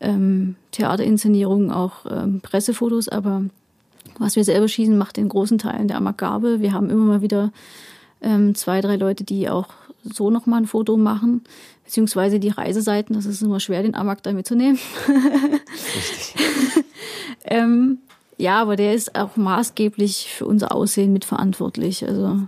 ähm, Theaterinszenierungen auch ähm, Pressefotos, aber was wir selber schießen, macht den großen Teil der Amak Gabe. Wir haben immer mal wieder ähm, zwei, drei Leute, die auch so nochmal ein Foto machen, beziehungsweise die Reiseseiten, das ist immer schwer, den Amag da mitzunehmen. Richtig. ähm, ja, aber der ist auch maßgeblich für unser Aussehen mitverantwortlich. Also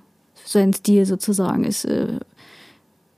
sein Stil sozusagen ist, äh,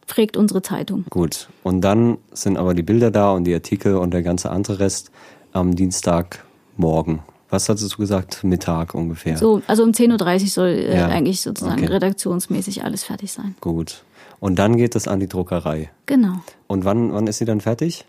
prägt unsere Zeitung. Gut. Und dann sind aber die Bilder da und die Artikel und der ganze andere Rest am Dienstagmorgen. Was hattest du gesagt? Mittag ungefähr. So, also um 10.30 Uhr soll äh, ja. eigentlich sozusagen okay. redaktionsmäßig alles fertig sein. Gut. Und dann geht es an die Druckerei. Genau. Und wann, wann ist sie dann fertig?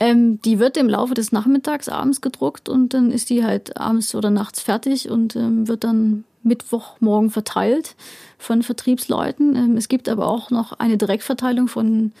Ähm, die wird im Laufe des Nachmittags abends gedruckt und dann ist die halt abends oder nachts fertig und ähm, wird dann Mittwochmorgen verteilt von Vertriebsleuten. Ähm, es gibt aber auch noch eine Direktverteilung von,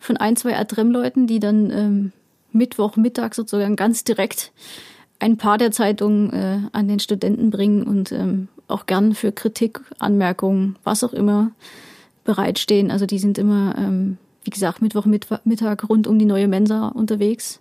von ein, zwei Adrem-Leuten, die dann ähm, Mittwochmittag sozusagen ganz direkt ein paar der Zeitungen äh, an den Studenten bringen und ähm, auch gern für Kritik, Anmerkungen, was auch immer bereitstehen. Also die sind immer, ähm, wie gesagt, Mittwoch, Mittag rund um die neue Mensa unterwegs.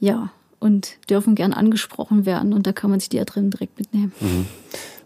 Ja, und dürfen gern angesprochen werden und da kann man sich die drin direkt mitnehmen. Mhm.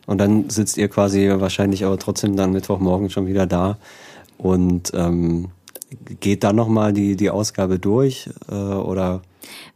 Und dann sitzt ihr quasi wahrscheinlich aber trotzdem dann Mittwochmorgen schon wieder da und ähm, geht dann nochmal die, die Ausgabe durch äh, oder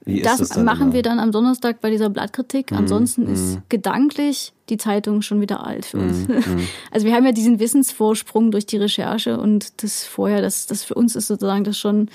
wie das, das machen immer? wir dann am Donnerstag bei dieser Blattkritik. Mhm. Ansonsten mhm. ist gedanklich die Zeitung schon wieder alt für uns. Mhm. mhm. Also wir haben ja diesen Wissensvorsprung durch die Recherche und das vorher, das, das für uns ist sozusagen das schon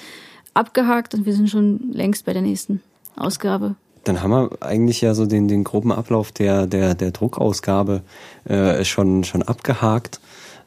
abgehakt und wir sind schon längst bei der nächsten Ausgabe. Dann haben wir eigentlich ja so den, den groben Ablauf der, der, der Druckausgabe äh, schon, schon abgehakt.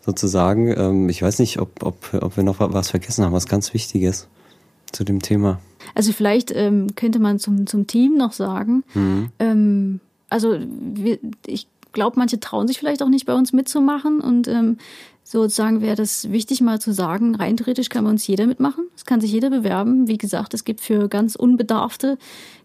sozusagen. Ähm, ich weiß nicht, ob, ob, ob wir noch was vergessen haben, was ganz Wichtiges zu dem Thema. Also vielleicht ähm, könnte man zum, zum Team noch sagen, mhm. ähm, also wir, ich glaube, manche trauen sich vielleicht auch nicht bei uns mitzumachen und ähm, sozusagen wäre das wichtig mal zu sagen, rein theoretisch kann bei uns jeder mitmachen. Es kann sich jeder bewerben. Wie gesagt, es gibt für ganz Unbedarfte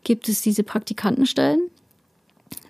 gibt es diese Praktikantenstellen,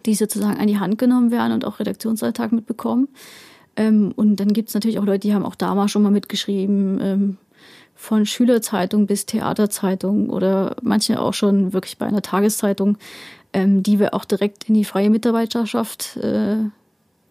die sozusagen an die Hand genommen werden und auch Redaktionsalltag mitbekommen. Ähm, und dann gibt es natürlich auch Leute, die haben auch damals schon mal mitgeschrieben, ähm, von Schülerzeitung bis Theaterzeitung oder manche auch schon wirklich bei einer Tageszeitung, ähm, die wir auch direkt in die freie Mitarbeiterschaft äh,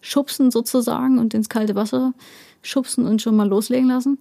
schubsen sozusagen und ins kalte Wasser schubsen und schon mal loslegen lassen.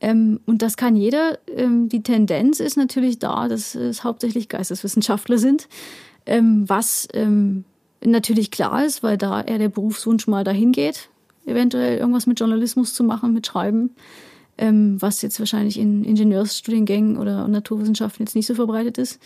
Ähm, und das kann jeder. Ähm, die Tendenz ist natürlich da, dass es hauptsächlich Geisteswissenschaftler sind, ähm, was ähm, natürlich klar ist, weil da eher der Berufswunsch mal dahin geht, eventuell irgendwas mit Journalismus zu machen, mit Schreiben, ähm, was jetzt wahrscheinlich in Ingenieursstudiengängen oder Naturwissenschaften jetzt nicht so verbreitet ist.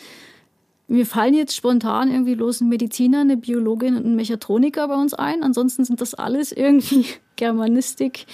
Mir fallen jetzt spontan irgendwie bloß ein Mediziner, eine Biologin und ein Mechatroniker bei uns ein. Ansonsten sind das alles irgendwie Germanistik,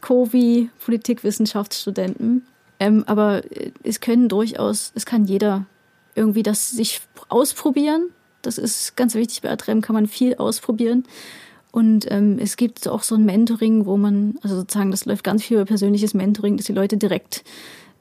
Kovi, Politikwissenschaftsstudenten. Ähm, aber es können durchaus, es kann jeder irgendwie das sich ausprobieren. Das ist ganz wichtig. Bei Atrem kann man viel ausprobieren. Und ähm, es gibt auch so ein Mentoring, wo man, also sozusagen, das läuft ganz viel über persönliches Mentoring, dass die Leute direkt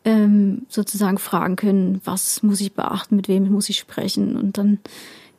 ähm, sozusagen fragen können, was muss ich beachten, mit wem muss ich sprechen. Und dann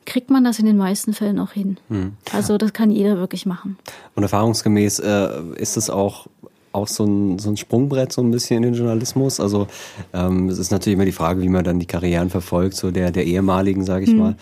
kriegt man das in den meisten Fällen auch hin. Hm. Also das kann jeder wirklich machen. Und erfahrungsgemäß äh, ist es auch auch so ein, so ein Sprungbrett so ein bisschen in den Journalismus. Also ähm, es ist natürlich immer die Frage, wie man dann die Karrieren verfolgt, so der, der ehemaligen, sage ich hm. mal.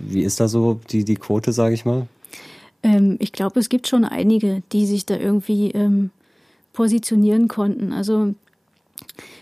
Wie ist da so die, die Quote, sage ich mal? Ähm, ich glaube, es gibt schon einige, die sich da irgendwie ähm, positionieren konnten. Also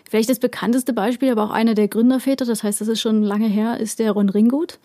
Vielleicht das bekannteste Beispiel, aber auch einer der Gründerväter, das heißt, das ist schon lange her, ist der Ron Ringgut.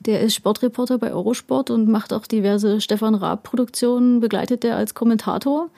Der ist Sportreporter bei Eurosport und macht auch diverse Stefan Raab-Produktionen, begleitet der als Kommentator.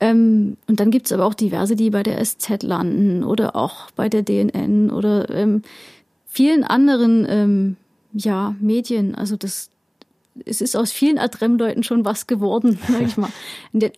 Ähm, und dann gibt's aber auch diverse, die bei der SZ landen oder auch bei der DNN oder ähm, vielen anderen ähm, ja, Medien. Also das, es ist aus vielen Adrem-Leuten schon was geworden, sag ich mal.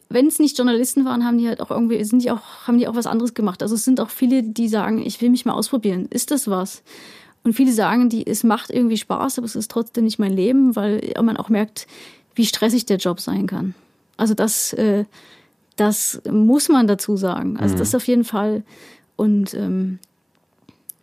Wenn es nicht Journalisten waren, haben die halt auch irgendwie, sind die auch, haben die auch was anderes gemacht. Also es sind auch viele, die sagen, ich will mich mal ausprobieren. Ist das was? Und viele sagen, die, es macht irgendwie Spaß, aber es ist trotzdem nicht mein Leben, weil man auch merkt, wie stressig der Job sein kann. Also das, äh, das muss man dazu sagen. Also mhm. das auf jeden Fall. Und ähm,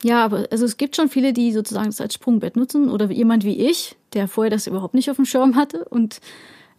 ja, aber also es gibt schon viele, die sozusagen das als Sprungbett nutzen oder jemand wie ich, der vorher das überhaupt nicht auf dem Schirm hatte und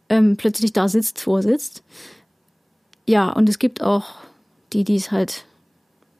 ähm, plötzlich da sitzt, vorsitzt. Ja, und es gibt auch die, die es halt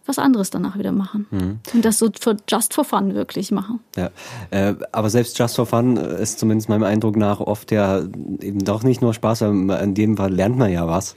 was anderes danach wieder machen. Mhm. Und das so for, just for fun wirklich machen. Ja, äh, aber selbst just for fun ist zumindest meinem Eindruck nach oft ja eben doch nicht nur Spaß, weil in dem Fall lernt man ja was.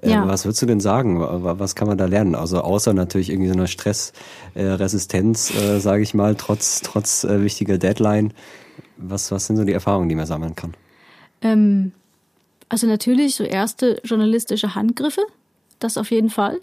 Äh, ja. Was würdest du denn sagen? Was kann man da lernen? Also außer natürlich irgendwie so eine Stressresistenz, äh, sage ich mal, trotz, trotz äh, wichtiger Deadline. Was, was sind so die Erfahrungen, die man sammeln kann? Ähm, also natürlich so erste journalistische Handgriffe, das auf jeden Fall.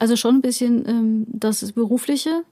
Also schon ein bisschen ähm, das Berufliche,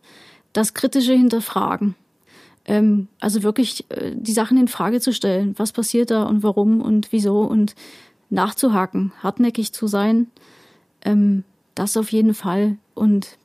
das kritische Hinterfragen. Ähm, also wirklich äh, die Sachen in Frage zu stellen. Was passiert da und warum und wieso und nachzuhaken, hartnäckig zu sein. Ähm, das auf jeden Fall. Und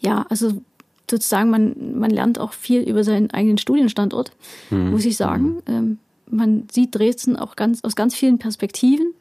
ja, also sozusagen, man, man lernt auch viel über seinen eigenen Studienstandort, mhm. muss ich sagen. Mhm. Ähm, man sieht Dresden auch ganz, aus ganz vielen Perspektiven.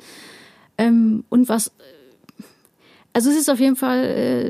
Ähm, und was also es ist auf jeden Fall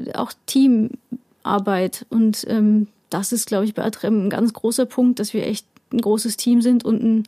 äh, auch Teamarbeit und ähm, das ist, glaube ich, bei Atrem ein ganz großer Punkt, dass wir echt ein großes Team sind und ein,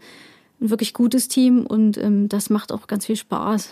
ein wirklich gutes Team und ähm, das macht auch ganz viel Spaß.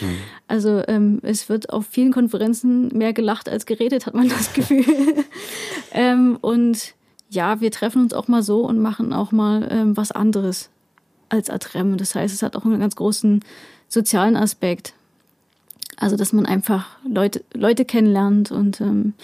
Mhm. Also ähm, es wird auf vielen Konferenzen mehr gelacht als geredet, hat man das Gefühl. ähm, und ja, wir treffen uns auch mal so und machen auch mal ähm, was anderes als Atrem. Das heißt, es hat auch einen ganz großen sozialen Aspekt. Also, dass man einfach Leute, Leute kennenlernt und ähm,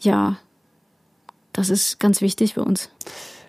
ja, das ist ganz wichtig für uns.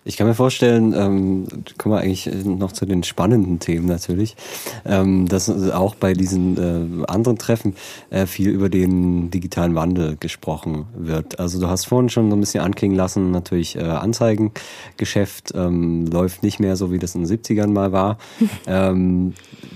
Ich kann mir vorstellen, ähm, kommen wir eigentlich noch zu den spannenden Themen natürlich, ähm, dass auch bei diesen äh, anderen Treffen äh, viel über den digitalen Wandel gesprochen wird. Also du hast vorhin schon so ein bisschen anklingen lassen, natürlich äh, Anzeigengeschäft ähm, läuft nicht mehr so, wie das in den 70ern mal war. ähm,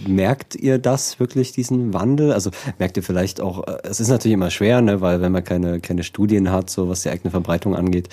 merkt ihr das wirklich, diesen Wandel? Also merkt ihr vielleicht auch, äh, es ist natürlich immer schwer, ne, weil wenn man keine, keine Studien hat, so was die eigene Verbreitung angeht,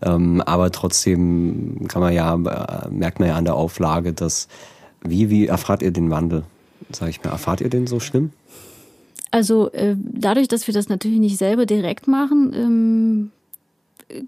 ähm, aber trotzdem kann man ja, äh, merkt man ja an der Auflage, dass, wie, wie erfahrt ihr den Wandel? Sag ich mal, erfahrt ihr den so schlimm? Also äh, dadurch, dass wir das natürlich nicht selber direkt machen, ähm,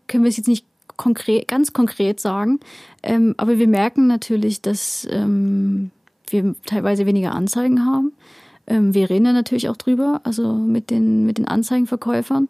können wir es jetzt nicht konkret, ganz konkret sagen. Ähm, aber wir merken natürlich, dass ähm, wir teilweise weniger Anzeigen haben. Wir reden da natürlich auch drüber, also mit den, mit den Anzeigenverkäufern.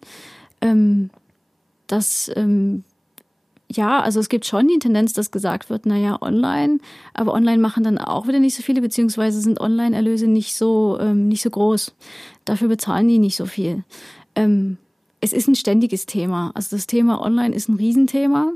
Dass ja, also es gibt schon die Tendenz, dass gesagt wird, naja, online, aber online machen dann auch wieder nicht so viele, beziehungsweise sind Online-Erlöse nicht so, ähm, nicht so groß. Dafür bezahlen die nicht so viel. Ähm, es ist ein ständiges Thema. Also das Thema Online ist ein Riesenthema,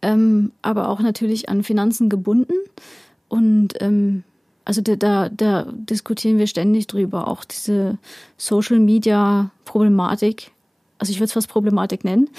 ähm, aber auch natürlich an Finanzen gebunden. Und ähm, also da, da, da diskutieren wir ständig drüber, auch diese Social-Media-Problematik. Also ich würde es fast Problematik nennen.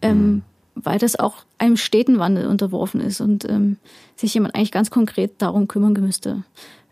Ähm, mhm weil das auch einem steten Wandel unterworfen ist und ähm, sich jemand eigentlich ganz konkret darum kümmern müsste,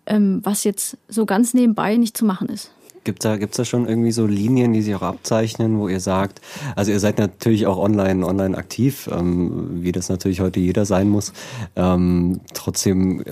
ähm, was jetzt so ganz nebenbei nicht zu machen ist. Gibt da, gibt's da schon irgendwie so Linien, die sich auch abzeichnen, wo ihr sagt, also ihr seid natürlich auch online, online aktiv, ähm, wie das natürlich heute jeder sein muss. Ähm, trotzdem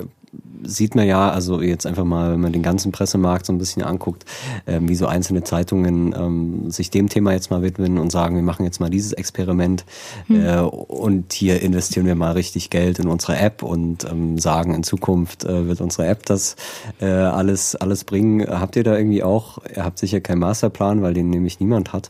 sieht man ja, also jetzt einfach mal, wenn man den ganzen Pressemarkt so ein bisschen anguckt, ähm, wie so einzelne Zeitungen ähm, sich dem Thema jetzt mal widmen und sagen, wir machen jetzt mal dieses Experiment hm. äh, und hier investieren wir mal richtig Geld in unsere App und ähm, sagen, in Zukunft äh, wird unsere App das äh, alles, alles bringen. Habt ihr da irgendwie auch, ihr habt sicher keinen Masterplan, weil den nämlich niemand hat,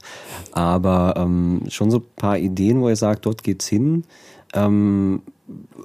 aber ähm, schon so ein paar Ideen, wo ihr sagt, dort geht's hin. Ähm,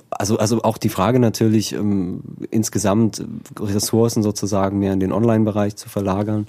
also, also auch die Frage natürlich, ähm, insgesamt Ressourcen sozusagen mehr in den Online-Bereich zu verlagern.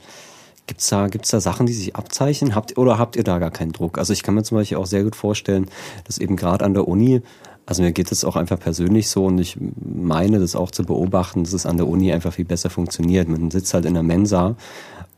Gibt's da, gibt's da Sachen, die sich abzeichnen? Habt, oder habt ihr da gar keinen Druck? Also ich kann mir zum Beispiel auch sehr gut vorstellen, dass eben gerade an der Uni, also mir geht es auch einfach persönlich so und ich meine das auch zu beobachten, dass es an der Uni einfach viel besser funktioniert. Man sitzt halt in der Mensa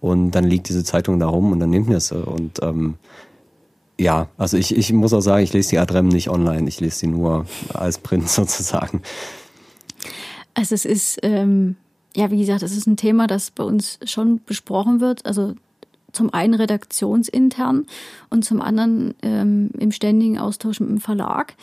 und dann liegt diese Zeitung da rum und dann nimmt man es. Und ähm, ja, also ich, ich muss auch sagen, ich lese die Adrem nicht online, ich lese sie nur als Print sozusagen. Also es ist, ähm, ja, wie gesagt, es ist ein Thema, das bei uns schon besprochen wird. Also zum einen redaktionsintern und zum anderen ähm, im ständigen Austausch mit dem Verlag.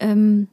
Ähm,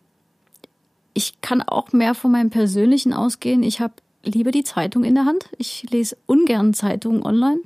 ich kann auch mehr von meinem persönlichen ausgehen. Ich habe lieber die Zeitung in der Hand. Ich lese ungern Zeitungen online.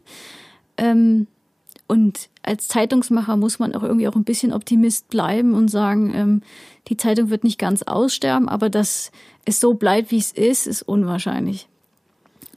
Ähm, und als Zeitungsmacher muss man auch irgendwie auch ein bisschen Optimist bleiben und sagen, ähm, die Zeitung wird nicht ganz aussterben, aber dass es so bleibt, wie es ist, ist unwahrscheinlich.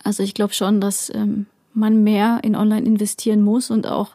Also ich glaube schon, dass ähm, man mehr in Online investieren muss und auch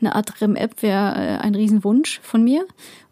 eine Art REM-App wäre äh, ein Riesenwunsch von mir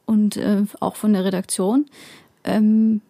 und äh, auch von der Redaktion. Ähm,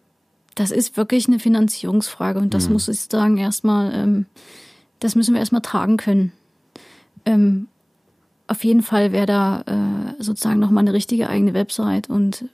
das ist wirklich eine Finanzierungsfrage und das mhm. muss ich sagen erstmal, ähm, das müssen wir erstmal tragen können. Ähm, auf jeden Fall wäre da äh, sozusagen nochmal eine richtige eigene Website und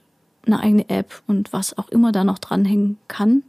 eine eigene App und was auch immer da noch dranhängen kann.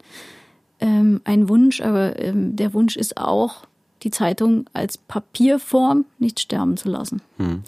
Ähm, ein Wunsch, aber ähm, der Wunsch ist auch, die Zeitung als Papierform nicht sterben zu lassen. Hm.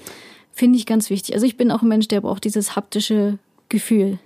Finde ich ganz wichtig. Also ich bin auch ein Mensch, der braucht dieses haptische Gefühl.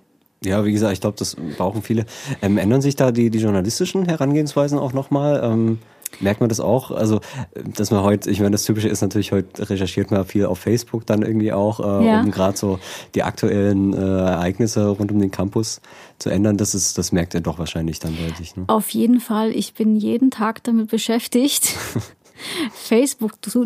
Ja, wie gesagt, ich glaube, das brauchen viele. Ähm, ändern sich da die, die journalistischen Herangehensweisen auch nochmal? Ähm Merkt man das auch? Also, dass man heute, ich meine, das Typische ist natürlich, heute recherchiert man viel auf Facebook dann irgendwie auch, äh, ja. um gerade so die aktuellen äh, Ereignisse rund um den Campus zu ändern. Das ist, das merkt ihr doch wahrscheinlich dann deutlich. Ne? Auf jeden Fall. Ich bin jeden Tag damit beschäftigt. Facebook zu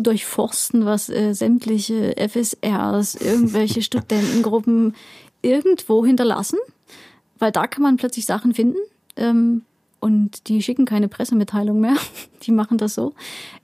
durchforsten, was äh, sämtliche FSRs, irgendwelche Studentengruppen irgendwo hinterlassen, weil da kann man plötzlich Sachen finden. Ähm, und die schicken keine Pressemitteilung mehr. Die machen das so.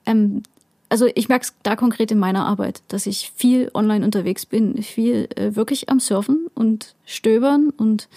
Ähm, also ich merke es da konkret in meiner Arbeit, dass ich viel online unterwegs bin, viel äh, wirklich am Surfen und Stöbern und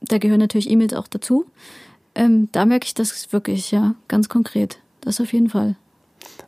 da gehören natürlich E-Mails auch dazu. Ähm, da merke ich das wirklich, ja, ganz konkret. Das auf jeden Fall.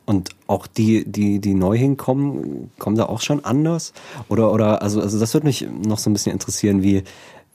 Und auch die, die, die neu hinkommen, kommen da auch schon anders? Oder, oder, also, also das würde mich noch so ein bisschen interessieren, wie,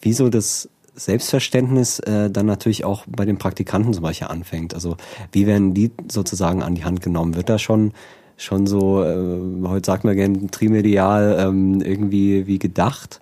wie so das Selbstverständnis äh, dann natürlich auch bei den Praktikanten zum Beispiel anfängt. Also wie werden die sozusagen an die Hand genommen? Wird da schon schon so, äh, heute sagt man gerne trimedial ähm, irgendwie wie gedacht?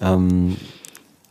Ähm,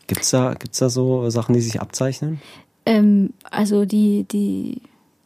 gibt's da gibt's da so Sachen, die sich abzeichnen? Ähm, also die die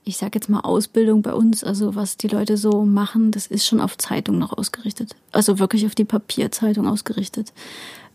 ich sage jetzt mal Ausbildung bei uns, also was die Leute so machen, das ist schon auf Zeitung noch ausgerichtet. Also wirklich auf die Papierzeitung ausgerichtet.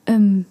Ähm,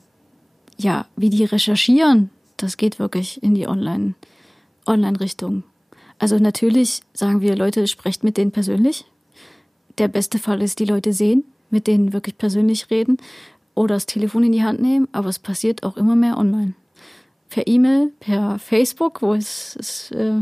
ja, wie die recherchieren, das geht wirklich in die Online, Online-Richtung. Also natürlich sagen wir, Leute, sprecht mit denen persönlich. Der beste Fall ist, die Leute sehen, mit denen wirklich persönlich reden oder das Telefon in die Hand nehmen, aber es passiert auch immer mehr online. Per E-Mail, per Facebook, wo es, es äh,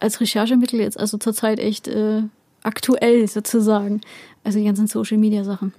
als Recherchemittel jetzt also zurzeit echt äh, aktuell sozusagen. Also die ganzen Social-Media-Sachen.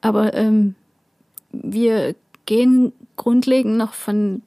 Aber ähm, wir gehen grundlegend noch von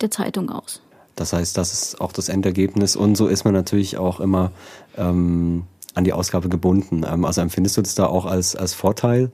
der Zeitung aus. Das heißt, das ist auch das Endergebnis und so ist man natürlich auch immer ähm, an die Ausgabe gebunden. Ähm, also empfindest du das da auch als, als Vorteil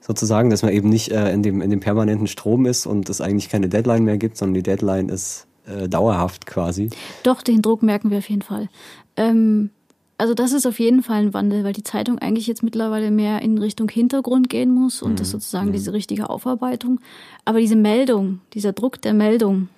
sozusagen, dass man eben nicht äh, in, dem, in dem permanenten Strom ist und es eigentlich keine Deadline mehr gibt, sondern die Deadline ist äh, dauerhaft quasi? Doch, den Druck merken wir auf jeden Fall. Ähm, also das ist auf jeden Fall ein Wandel, weil die Zeitung eigentlich jetzt mittlerweile mehr in Richtung Hintergrund gehen muss und mhm. das sozusagen mhm. diese richtige Aufarbeitung. Aber diese Meldung, dieser Druck der Meldung,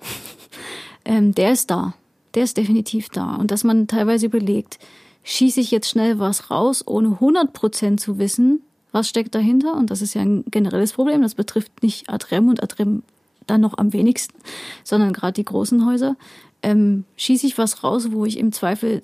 ähm, der ist da. Der ist definitiv da. Und dass man teilweise überlegt, schieße ich jetzt schnell was raus, ohne 100 Prozent zu wissen, was steckt dahinter. Und das ist ja ein generelles Problem. Das betrifft nicht Adrem und Adrem dann noch am wenigsten, sondern gerade die großen Häuser. Ähm, schieße ich was raus, wo ich im Zweifel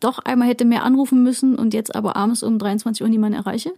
doch einmal hätte mehr anrufen müssen und jetzt aber abends um 23 Uhr niemanden erreiche?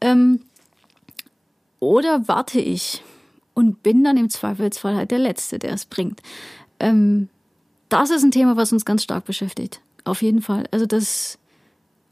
Ähm, oder warte ich und bin dann im Zweifelsfall halt der Letzte, der es bringt? Ähm, das ist ein Thema, was uns ganz stark beschäftigt. Auf jeden Fall. Also das,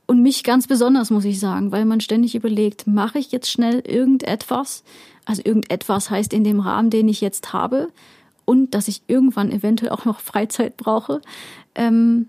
und mich ganz besonders, muss ich sagen, weil man ständig überlegt, mache ich jetzt schnell irgendetwas? Also irgendetwas heißt in dem Rahmen, den ich jetzt habe und dass ich irgendwann eventuell auch noch Freizeit brauche. Ähm,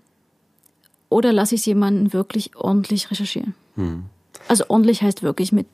oder lasse ich es jemanden wirklich ordentlich recherchieren? Hm. Also ordentlich heißt wirklich mit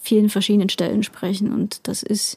vielen verschiedenen Stellen sprechen. Und das ist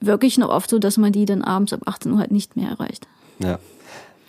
wirklich noch oft so, dass man die dann abends ab 18 Uhr halt nicht mehr erreicht. Ja.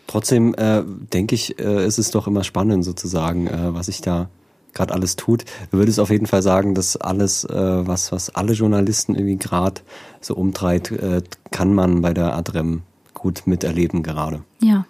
Trotzdem äh, denke ich, äh, ist es doch immer spannend sozusagen, äh, was sich da gerade alles tut. Du würdest auf jeden Fall sagen, dass alles, äh, was, was alle Journalisten irgendwie gerade so umtreibt, äh, kann man bei der Adrem gut miterleben gerade. Ja,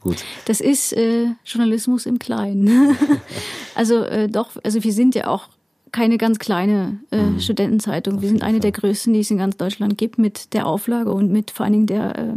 Gut. Das ist äh, Journalismus im Kleinen. also äh, doch, also wir sind ja auch keine ganz kleine äh, mhm. Studentenzeitung. Wir sind eine der größten, die es in ganz Deutschland gibt, mit der Auflage und mit vor allen Dingen der äh,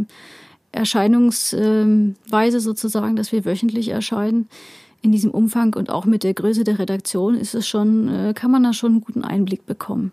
Erscheinungsweise sozusagen, dass wir wöchentlich erscheinen. In diesem Umfang und auch mit der Größe der Redaktion ist es schon, äh, kann man da schon einen guten Einblick bekommen.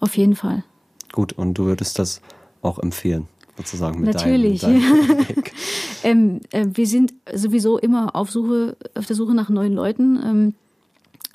Auf jeden Fall. Gut, und du würdest das auch empfehlen? Sozusagen mit Natürlich. Deinem, ähm, äh, wir sind sowieso immer auf Suche, auf der Suche nach neuen Leuten. Ähm,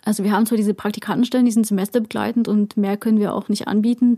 also wir haben zwar diese Praktikantenstellen, die sind semesterbegleitend und mehr können wir auch nicht anbieten,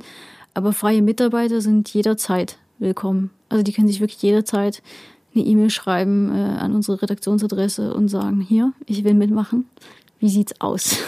aber freie Mitarbeiter sind jederzeit willkommen. Also die können sich wirklich jederzeit eine E-Mail schreiben äh, an unsere Redaktionsadresse und sagen, hier, ich will mitmachen. Wie sieht's aus?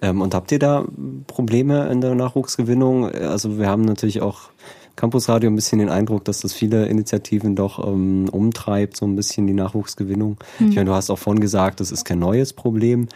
Ähm, und habt ihr da Probleme in der Nachwuchsgewinnung? Also wir haben natürlich auch Campusradio ein bisschen den Eindruck, dass das viele Initiativen doch ähm, umtreibt, so ein bisschen die Nachwuchsgewinnung. Mhm. Ich meine, du hast auch vorhin gesagt, das ist kein neues Problem.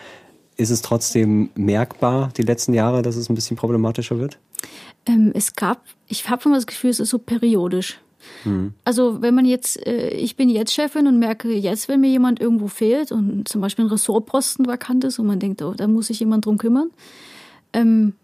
Ist es trotzdem merkbar, die letzten Jahre, dass es ein bisschen problematischer wird? Ähm, es gab, ich habe immer das Gefühl, es ist so periodisch. Mhm. Also wenn man jetzt, äh, ich bin jetzt Chefin und merke jetzt, wenn mir jemand irgendwo fehlt und zum Beispiel ein Ressortposten vakant ist und man denkt, oh, da muss sich jemand drum kümmern, ähm,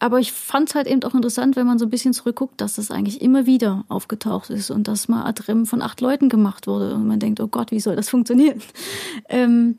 aber ich fand es halt eben auch interessant, wenn man so ein bisschen zurückguckt, dass das eigentlich immer wieder aufgetaucht ist und dass mal Adrem von acht Leuten gemacht wurde und man denkt, oh Gott, wie soll das funktionieren? Ähm,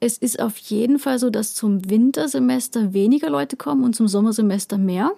es ist auf jeden Fall so, dass zum Wintersemester weniger Leute kommen und zum Sommersemester mehr.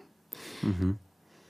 Mhm.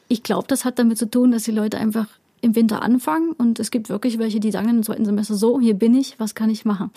Ich glaube, das hat damit zu tun, dass die Leute einfach im Winter anfangen und es gibt wirklich welche, die sagen im zweiten Semester so, hier bin ich, was kann ich machen?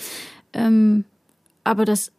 Ähm, aber das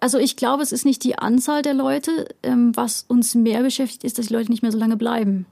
also ich glaube, es ist nicht die Anzahl der Leute. Ähm, was uns mehr beschäftigt, ist, dass die Leute nicht mehr so lange bleiben.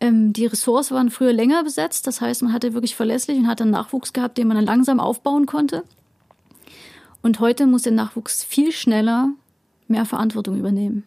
Ähm, die Ressorts waren früher länger besetzt, das heißt, man hatte wirklich verlässlich und hat einen Nachwuchs gehabt, den man dann langsam aufbauen konnte. Und heute muss der Nachwuchs viel schneller mehr Verantwortung übernehmen.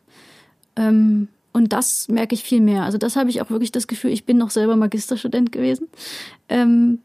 Ähm, und das merke ich viel mehr. Also das habe ich auch wirklich das Gefühl, ich bin noch selber Magisterstudent gewesen, ähm,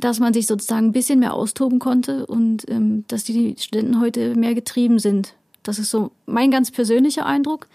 dass man sich sozusagen ein bisschen mehr austoben konnte und ähm, dass die Studenten heute mehr getrieben sind. Das ist so mein ganz persönlicher Eindruck.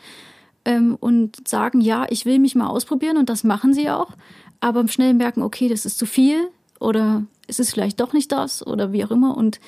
Ähm, und sagen, ja, ich will mich mal ausprobieren und das machen sie auch, aber schnell merken, okay, das ist zu viel oder es ist vielleicht doch nicht das oder wie auch immer und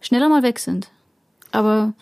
schneller mal weg sind. Aber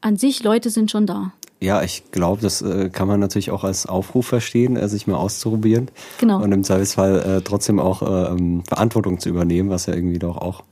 an sich, Leute sind schon da. Ja, ich glaube, das äh, kann man natürlich auch als Aufruf verstehen, äh, sich mal auszuprobieren. Genau. Und im Zweifelsfall äh, trotzdem auch äh, ähm, Verantwortung zu übernehmen, was ja irgendwie doch auch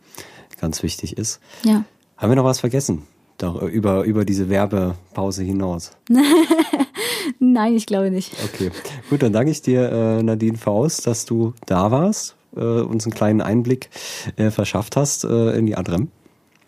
ganz wichtig ist. Ja. Haben wir noch was vergessen? Doch, äh, über, über diese Werbepause hinaus. Nein, ich glaube nicht. Okay. Gut, dann danke ich dir, äh, Nadine Faust, dass du da warst, äh, uns einen kleinen Einblick äh, verschafft hast äh, in die Adrem.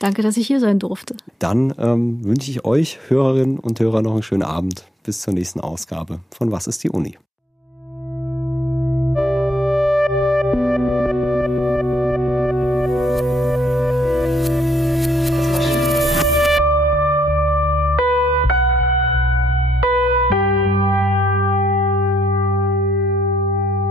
Danke, dass ich hier sein durfte. Dann ähm, wünsche ich euch, Hörerinnen und Hörer, noch einen schönen Abend. Bis zur nächsten Ausgabe von Was ist die Uni?